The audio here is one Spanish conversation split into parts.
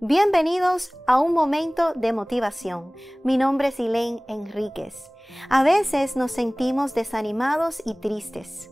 Bienvenidos a un momento de motivación. Mi nombre es Elaine Enríquez. A veces nos sentimos desanimados y tristes.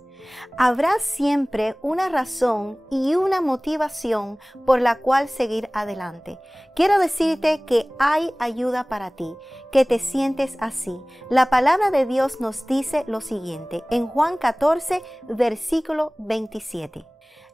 Habrá siempre una razón y una motivación por la cual seguir adelante. Quiero decirte que hay ayuda para ti, que te sientes así. La palabra de Dios nos dice lo siguiente en Juan 14, versículo 27.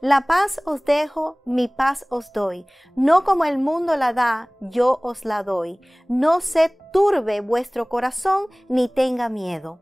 La paz os dejo, mi paz os doy. No como el mundo la da, yo os la doy. No se turbe vuestro corazón ni tenga miedo.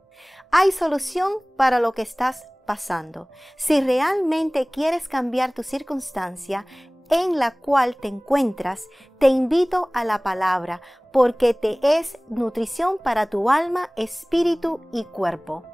Hay solución para lo que estás pasando. Si realmente quieres cambiar tu circunstancia en la cual te encuentras, te invito a la palabra, porque te es nutrición para tu alma, espíritu y cuerpo.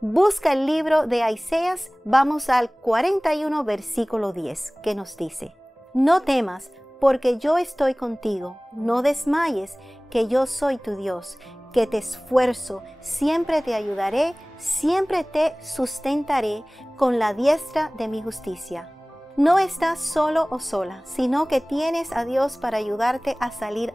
Busca el libro de Isaías, vamos al 41 versículo 10, que nos dice, No temas, porque yo estoy contigo, no desmayes, que yo soy tu Dios, que te esfuerzo, siempre te ayudaré, siempre te sustentaré con la diestra de mi justicia. No estás solo o sola, sino que tienes a Dios para ayudarte a salir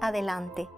adelante.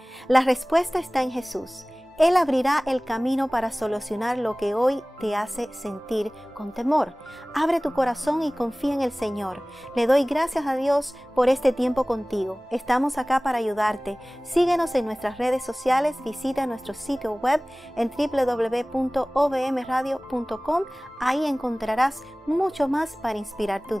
La respuesta está en Jesús. Él abrirá el camino para solucionar lo que hoy te hace sentir con temor. Abre tu corazón y confía en el Señor. Le doy gracias a Dios por este tiempo contigo. Estamos acá para ayudarte. Síguenos en nuestras redes sociales, visita nuestro sitio web en www.obmradio.com. Ahí encontrarás mucho más para inspirar tu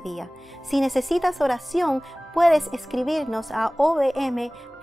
día. Si necesitas oración, puedes escribirnos a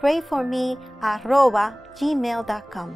obmprayforme.gmail.com.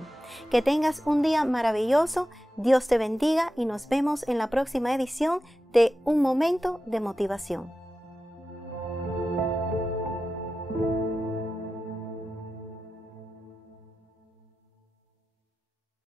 Que tengas un día maravilloso, Dios te bendiga y nos vemos en la próxima edición de Un Momento de Motivación.